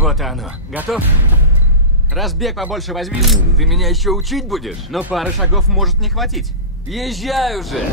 Вот и оно. Готов? Разбег побольше возьми. Ты меня еще учить будешь? Но пары шагов может не хватить. Езжай уже!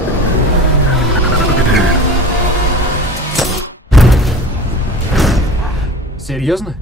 Серьезно?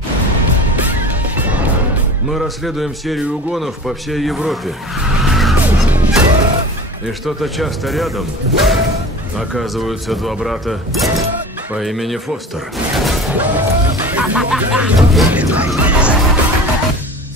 Мы расследуем серию угонов по всей Европе. И что-то часто рядом оказываются два брата по имени Фостер.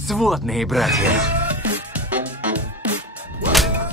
Сводные братья.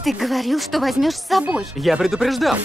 Ты говорил, что возьмешь с собой. Я предупреждал,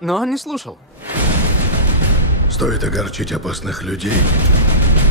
но он не слушал. Стоит огорчить опасных людей,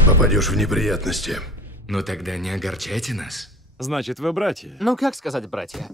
попадешь в неприятности. Ну тогда не огорчайте нас. Значит, вы братья? Ну, как сказать, братья?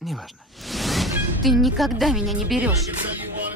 Неважно. Ты никогда меня не берешь.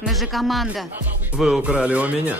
Мы же команда. Вы украли у меня.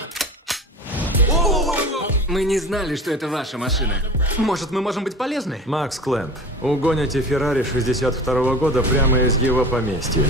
Мы не знали, что это ваша машина. Может, мы можем быть полезны? Макс Клэмп. Угоните Феррари 62 года прямо из его поместья.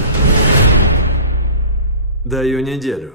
Даю неделю.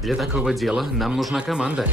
Для такого дела нам нужна команда.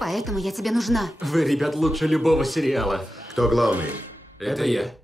Поэтому я тебе нужна. Вы, ребят, лучше любого сериала. Кто главный? Это я.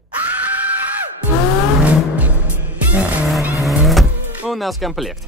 У нас комплект.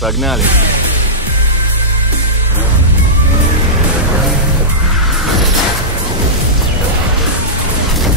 Погнали.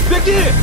Беги!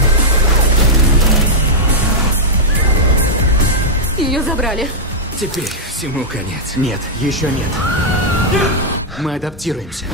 Ее забрали. Теперь всему конец. Нет, еще нет. Мы адаптируемся.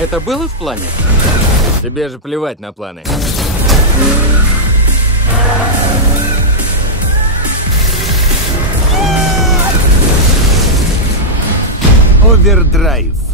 Это было в плане? Тебе же плевать на планы. Овердрайв.